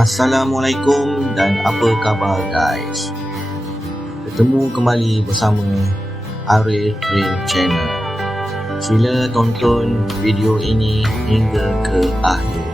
Assalamualaikum dan apa khabar guys? Ketemu kembali bersama Arif Dream Channel. Sila tonton video ini hingga ke akhir.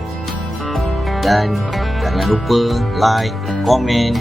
Dan jangan lupa like, komen,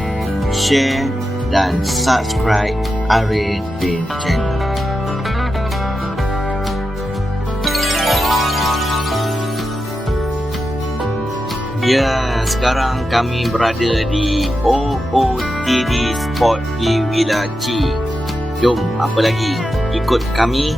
share dan subscribe Arif Dream Channel Ya, sekarang kami berada di OOTD Sport di Villa G. Jom, apa lagi? Ikut kami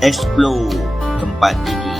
explore tempat ini.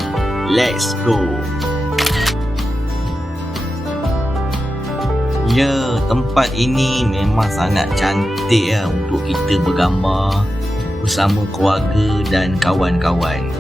Let's go. Ya, tempat ini memang sangat cantik ya untuk kita bergambar bersama keluarga dan kawan-kawan.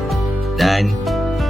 Dan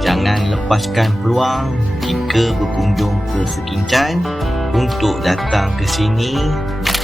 jangan lepaskan peluang jika berkunjung ke Sekincan untuk datang ke sini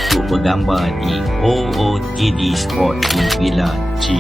untuk bergambar di OOTD Sport di Villa G.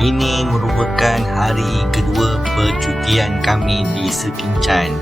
Ini merupakan hari kedua percutian kami di Sekincan.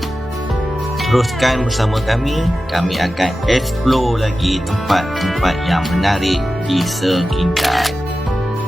Teruskan bersama kami, kami akan explore lagi tempat-tempat yang menarik di Sekincan.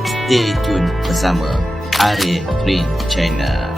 Stay tune bersama Arif Green Channel.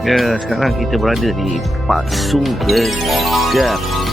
Ya, sekarang kita berada di Pak Su Gegar.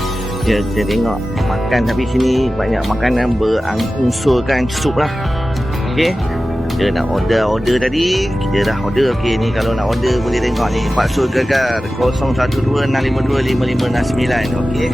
Ya, kita tengok makan tapi sini banyak makanan berunsurkan sup lah. Okey. Kita nak order-order tadi. Kita dah order. Okey, ni kalau nak order boleh tengok ni. Pak Su Gegar 0126525569. Okey.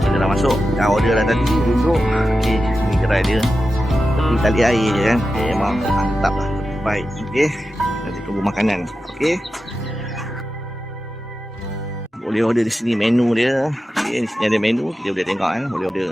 Kita dah masuk. Dah order dah tadi. Duduk. Okey, ni gerai dia. Tepi tali air je kan. Memang mantap lah. Baik. Okey. Kita tunggu makanan. Okey boleh order di sini menu dia sini ada menu kita boleh tengok kan boleh order.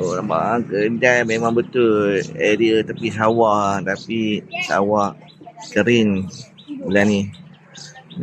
Oh nampak ah, kedai memang betul. Area tepi sawah tapi sawah kering bulan ni.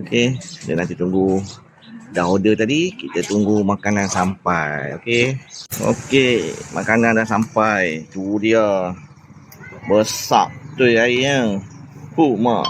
Okey kita nanti tunggu. Dah order tadi kita tunggu makanan sampai okey? Okey makanan dah sampai. Tu dia. Besar tu airnya Huh, mak.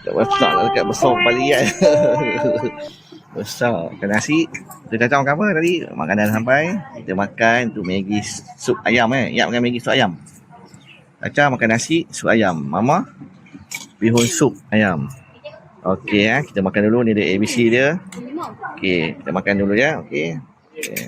Tak besar lah dekat besar balian. besar. Makan nasi. Kita cakap makan apa tadi makanan sampai. Kita makan tu Maggi sup ayam eh. Ya makan Maggi sup ayam. Caca makan nasi sup ayam. Mama bihun sup ayam. Okey eh. Kita makan dulu. Ni dia ABC dia. Okey kita makan dulu ya. Okey. Okey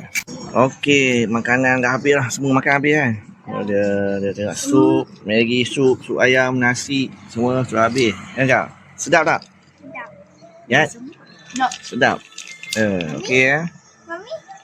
okey makanan dah habis lah. Semua makan habis kan ada ada tengok sup Maggi sup sup ayam nasi. Semua sudah habis. Ya tak sedap tak? Sedap. Ya No. Sedap. Eh, okey ya.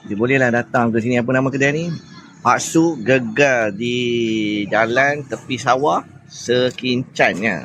Dia bolehlah datang ke sini apa nama kedai ni? Pak Su Gegar di jalan tepi sawah Sekincan ya.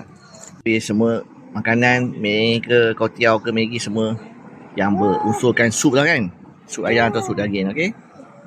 Tapi semua makanan mi ke kotiau ke Maggi semua yang berunsurkan sup lah kan. Sup ayam atau sup daging okey.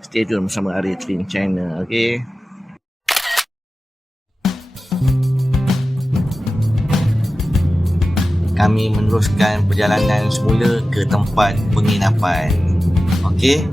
Stay tune bersama Ari Twin Channel okey. Kami meneruskan perjalanan semula ke tempat penginapan. Okey?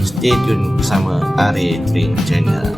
Stay tune bersama Are Train Channel.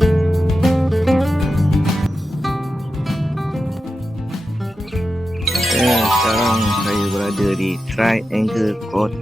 Ya, sekarang saya berada di Triangle Court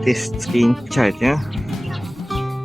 Taste Skin Charge ya.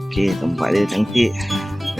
Okey, tempat dia cantik.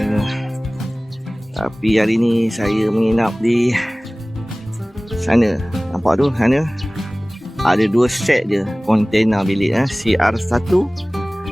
Uh, tapi hari ni saya menginap di sana nampak tu sana ada dua set je kontena bilik eh. CR1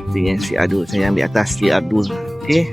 dengan CR2 saya ambil atas CR2 okey.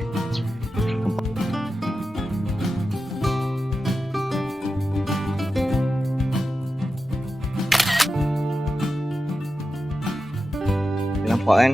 Nampak kan?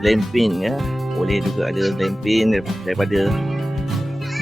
Glamping ya. Boleh juga ada glamping daripada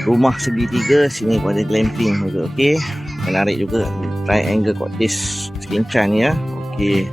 rumah segi tiga sini pun ada glamping juga. Okey menarik juga. Triangle cottage Skincan ni ya. Okey.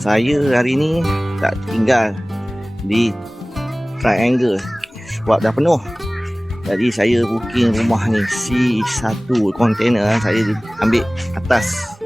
Saya hari ni tak tinggal di triangle. Sebab dah penuh. Jadi saya booking rumah ni C1 container. Saya ambil atas.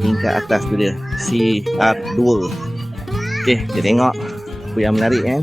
Tingkat atas tu dia CR2 Okey, kita tengok apa yang menarik kan?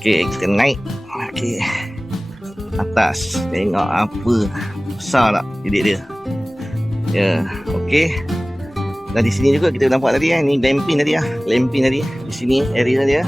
Okey, kita naik. Okey atas. Tengok apa besar tak bilik dia. Ya okey. Dan di sini juga kita nampak tadi kan ni glamping tadi ah. Glamping tadi di sini area dia.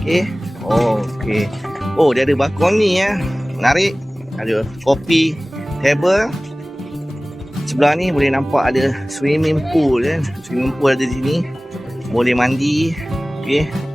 Okey. Oh okey. Oh dia ada balkoni ya. Menarik. Ada kopi table. Sebelah ni boleh nampak ada swimming pool kan swimming pool ada di sini. Boleh mandi. Okey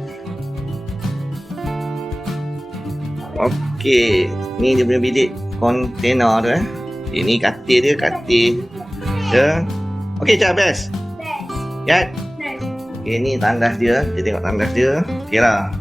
Okey, ni dia punya bilik kontainer tu eh. Ini katil dia, katil. Ya. Okey, cak best. Ya. Okey, ni tandas dia. Kita tengok tandas dia. Okey lah.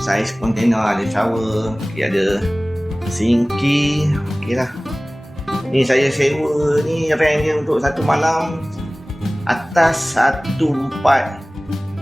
Saiz kontainer ada shower. Okey, ada sinki. Okey lah. Ni saya sewa ni rent dia untuk satu malam atas 14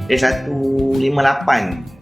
eh 158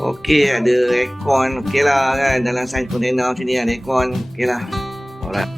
Okey ada aircon okey lah kan dalam saiz container macam ni ada aircon okey lah alright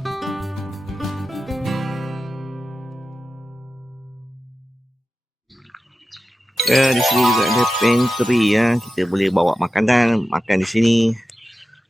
Ya, di sini juga ada pantry ya. Kita boleh bawa makanan, makan di sini.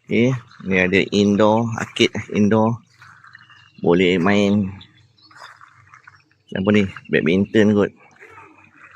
Okey, ni ada indoor, arcade indoor. Boleh main apa ni? Badminton kot.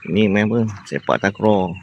Ini main apa? Sepak takraw.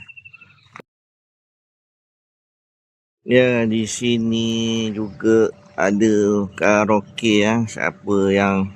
Ya, di sini juga ada karaoke ya. Siapa yang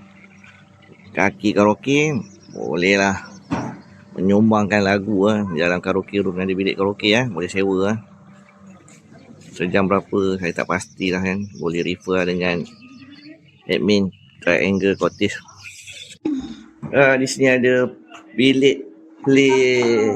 kaki karaoke, bolehlah menyumbangkan lagu ah dalam karaoke room ada bilik karaoke ya. Boleh sewa ah. Sejam berapa saya tak pastilah kan. Boleh refer dengan admin Triangle Cottage. Uh, di sini ada bilik play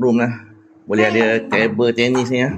room lah. Boleh ada table tenis ni ya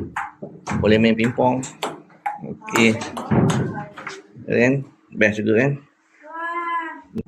boleh main pingpong. Okey. Kan best juga kan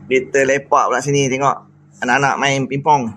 kita lepak pula sini tengok. Anak-anak main pingpong.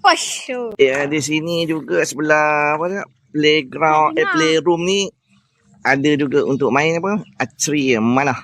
Osh. Ya, di sini juga sebelah apa dia? Playground, eh, playroom ni ada juga untuk main apa? Archery mana?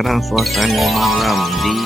Sekarang suasana malam di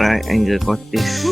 Triangle Cottage.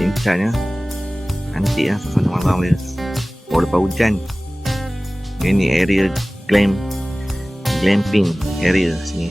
Incan ya. Cantik lah suasana malam dia. Oh, lepas hujan. Ini area glam glamping area sini.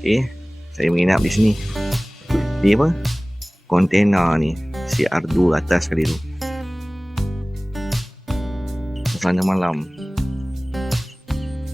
Okay, saya menginap di sini. Di apa? Kontena ni. CR2 atas kali tu. Suasana malam.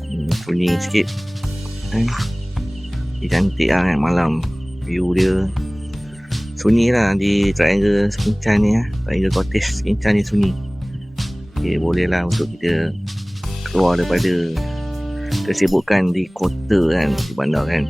Hmm, sunyi sikit kan dia cantik lah kan malam. View dia. Sunyi lah di triangle sekincan ni lah triangle cottage sekincan ni sunyi. Ok boleh lah untuk kita keluar daripada kesibukan di kota kan di bandar kan.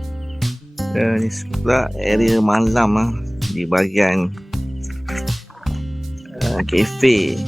Dan ni pula area malam lah di bahagian dan kafe.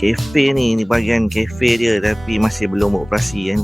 Kafe ni, ni bahagian kafe dia tapi masih belum beroperasi kan.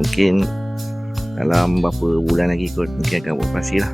Mungkin dalam beberapa bulan lagi kot mungkin akan beroperasi lah.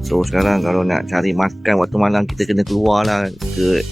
So sekarang kalau nak cari makan waktu malam kita kena keluar lah ke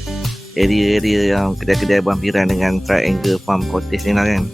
area-area yang kedai-kedai berhampiran dengan Triangle Farm Cottage ni lah kan.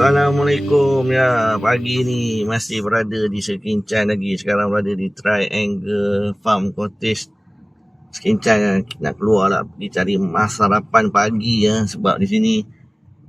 Assalamualaikum. Ya pagi ni masih berada di Sekincan lagi. Sekarang berada di Triangle Farm Cottage. Sekincan nak keluar lah pergi cari sarapan pagi ya. Sebab di sini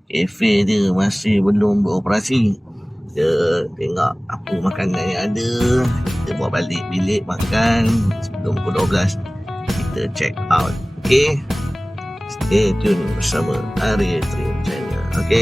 kafe dia masih belum beroperasi. Kita tengok apa makanan yang ada. Kita bawa balik bilik makan sebelum pukul 12 kita check out ok stay tune bersama Arya Dream Channel ok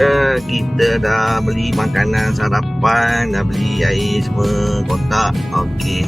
uh, kita dah beli makanan sarapan dah beli air semua kotak. Ok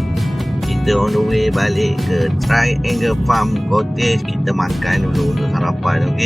kita on the way balik ke Triangle Farm Cottage. Kita makan dulu untuk sarapan ok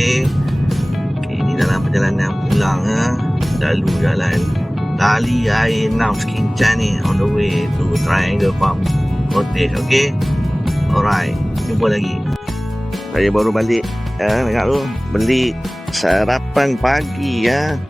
ok ni dalam perjalanan pulang ha. lalu jalan. Tali air 6 Skincan ni on the way to Triangle Farm Cottage ok alright jumpa lagi. Saya baru balik eh, tengok tu beli sarapan pagi ya.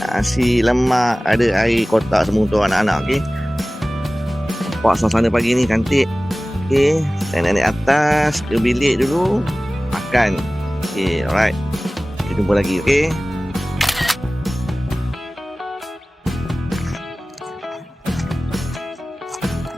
Nasi lemak, ada air kotak semua untuk anak-anak okey. Nampak suasana pagi ni cantik. Okey, saya naik atas ke bilik dulu makan. Okey, alright. Kita jumpa lagi, okey.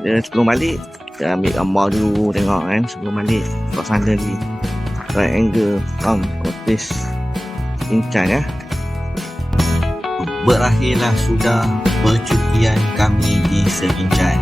Dan sebelum balik, kita ambil gambar dulu tengok kan sebelum balik suasana di triangle farm cottage Incan ya. Berakhirlah sudah percutian kami di Serincan.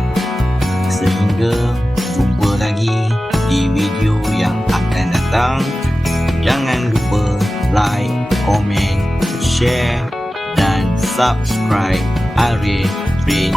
Sehingga jumpa lagi di video yang akan datang. Jangan lupa like, komen, share dan subscribe Arif Train